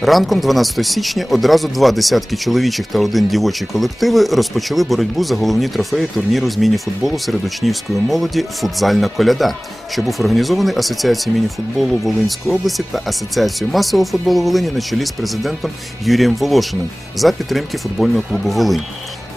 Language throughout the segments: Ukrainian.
Ранком 12 січня одразу два десятки чоловічих та один дівочий колективи розпочали боротьбу за головні трофеї турніру з міні-футболу серед учнівської молоді Футзальна коляда, що був організований Асоціацією міні-футболу Волинської області та Асоціацією масового футболу Волині на чолі з президентом Юрієм Волошиним за підтримки футбольного клубу Волинь.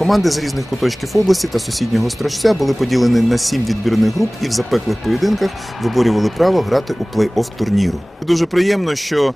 Команди з різних куточків області та сусіднього строчця були поділені на сім відбірних груп і в запеклих поєдинках виборювали право грати у плей-офф турніру. Дуже приємно, що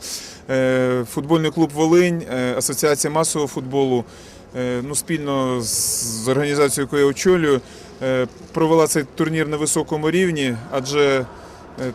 е, футбольний клуб Волинь, е, Асоціація масового футболу, е, ну, спільно з, організацією, яку я очолюю, провела цей турнір на високому рівні, адже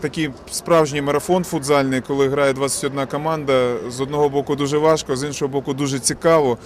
Такий справжній марафон футзальний, коли грає 21 команда. З одного боку дуже важко, з іншого боку дуже цікаво.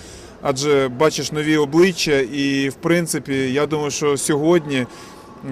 Адже бачиш нові обличчя, і в принципі, я думаю, що сьогодні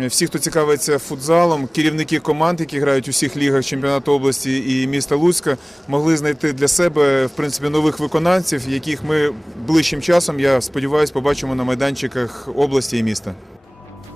е, всі, хто цікавиться футзалом, керівники команд, які грають у всіх лігах чемпіонату області і міста Луцька, могли знайти для себе в принципі нових виконавців, яких ми ближчим часом, я сподіваюся, побачимо на майданчиках області і міста.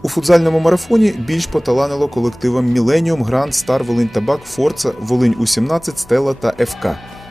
У футзальному марафоні більш поталанило колективам Міленіум, Гранд, Стар, Волинь Табак, Форца, Волинь У-17, Стела та ФК,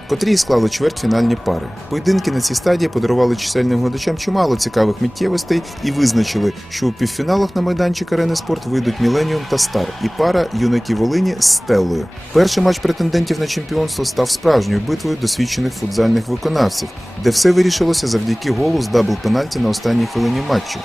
котрі склали чвертьфінальні пари. Поєдинки на цій стадії подарували чисельним глядачам чимало цікавих миттєвостей і визначили, що у півфіналах на майданчик арени спорт вийдуть Міленіум та Стар і пара юнаки Волині з Стеллою. Перший матч претендентів на чемпіонство став справжньою битвою досвідчених футзальних виконавців, де все вирішилося завдяки голу з дабл пенальті на останній хвилині матчу.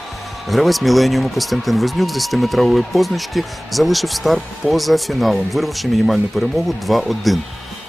Гравець Міленіуму Костянтин Вознюк з 10-метрової позначки залишив стар поза фіналом, вирвавши мінімальну перемогу 2-1.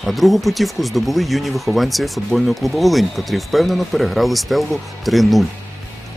А другу путівку здобули юні вихованці футбольного клубу Волинь, котрі впевнено переграли Стеллу 3-0.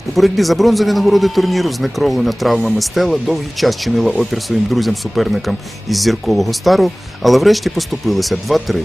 У боротьбі за бронзові нагороди турніру знекровлена травмами Стела довгий час чинила опір своїм друзям-суперникам із зіркового стару, але врешті поступилися 2-3.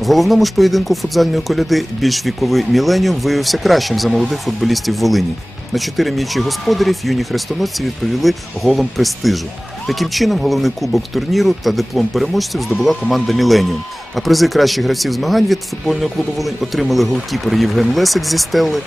В головному ж поєдинку футзальної коляди більш віковий Міленіум виявився кращим за молодих футболістів Волині. На чотири м'ячі господарів юні хрестоносці відповіли голом престижу. Таким чином, головний кубок турніру та диплом переможців здобула команда Міленіум. А призи кращих гравців змагань від футбольного клубу Волинь отримали голкіпер Євген Лесик зі Стелли,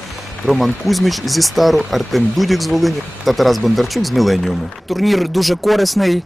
Роман Кузьмич зі Стару, Артем Дудік з Волині та Тарас Бондарчук з Міленіуму. Турнір дуже корисний,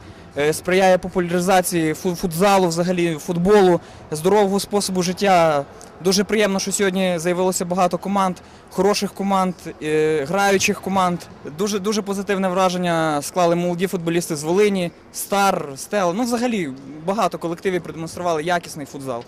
сприяє популяризації фу- футзалу, взагалі футболу, здорового способу життя. Дуже приємно, що сьогодні з'явилося багато команд, хороших команд, е, граючих команд. Дуже дуже позитивне враження склали молоді футболісти з Волині, Стар, Стел. Ну, взагалі багато колективів продемонстрували якісний футзал.